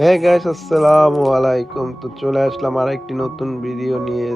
হ্যাঁ গাইস আসসালামু আলাইকুম তো চলে আসলাম আর একটি নতুন ভিডিও নিয়ে।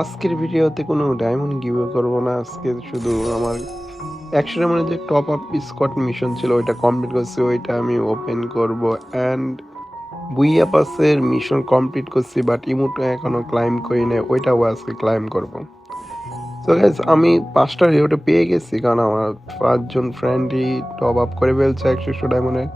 আজকের ভিডিওতে কোনো ডায়মন্ড গিভ করব না। আজকে শুধু আমার একশো ডায়মন্ডের যে টপ আপ স্কট মিশন ছিল, ওইটা কমপ্লিট করছি। ওইটা আমি ওপেন করব। অ্যান্ড বুইয়া পাসের মিশন কমপ্লিট করছি বাট ইমোটা এখনও ক্লাইম করি না ওইটাও আজকে ক্লাইম করব। তো গাইস আমি পাঁচটা রিওটা পেয়ে গেছি। কারণ আমার পাঁচজন ফ্রেন্ডই টপ আপ করে ফেলছে একশো ডায়মন্ডে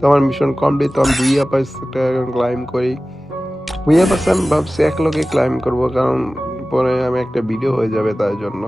তো আমার মিশন কমপ্লিট তো আমি বুইয়া পাসটা ক্লাইম করি। বুইয়া পাস আমি ভাবছি এক লোকে ক্লাইম করব, কারণ পরে আমি একটা ভিডিও হয়ে যাবে তার জন্য।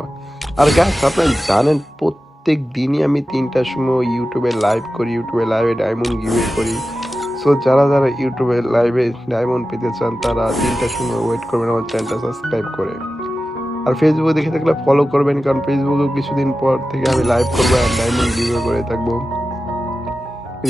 আর গাছ আপনারা জানেন, প্রত্যেক দিনই আমি তিনটার সময় ইউটিউবে লাইভ করি ইউটিউবে লাইভে ডায়মন্ড গিভে করি। সো যারা যারা ইউটিউবে লাইভে ডায়মন্ড পেতে চান, তারা তিনটার সময় ওয়েট করবেন আমার চ্যানেলটা সাবস্ক্রাইব করে। আর ফেসবুকে দেখে থাকলে ফলো করবেন, কারণ ফেসবুকেও কিছুদিন পর থেকে আমি লাইভ করব, আর ডায়মন্ড গিভে করে থাকব।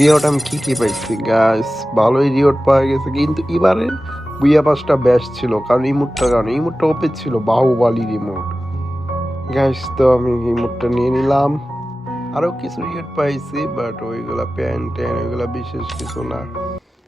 রিওট আমি কি কি পাইছি গাছ ভালোই রিওট পাওয়া গেছে, কিন্তু এবারে বুইয়া পাসটা বেস্ট ছিল, কারণ ইমোটটার কারণে ইমোটটা ওপে ছিল, বাহুবালি রিমোট গ্যাস তো আমি ইমোটটা নিয়ে নিলাম। আরও কিছু রিওট পাইছি বাট ওইগুলা প্যান্ট ট্যান ওইগুলা বিশেষ কিছু না।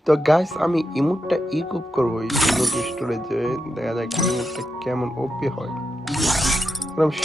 তো গাইস আমি ইমোটটা ইকুপ করব ইমোট স্টোরেজে দেখা যাক ইমোটটা কেমন ওপে হয়।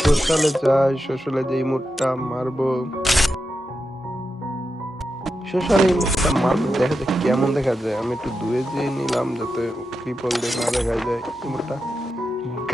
সোশ্যালে যাই, সোশ্যালে যে ইমোটটা মারবো সোশ্যাল ইমেজটা মানুষ দেখা যায় কেমন দেখা যায়। আমি একটু দূরে যেয়ে নিলাম যাতে পিপল না দেখা যায় ইমোটটা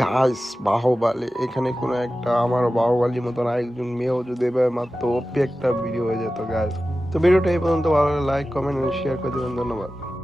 গাছ, বাহুবালি, এখানে কোনো একটা আমার বাহুবালির মতন আরেকজন মেয়েও যদি এভাবে মারতো ওপি একটা ভিডিও হয়ে যেত গাছ তো ভিডিওটা এই পর্যন্ত ভালো লাইক কমেন্ট শেয়ার করে দেবেন, ধন্যবাদ।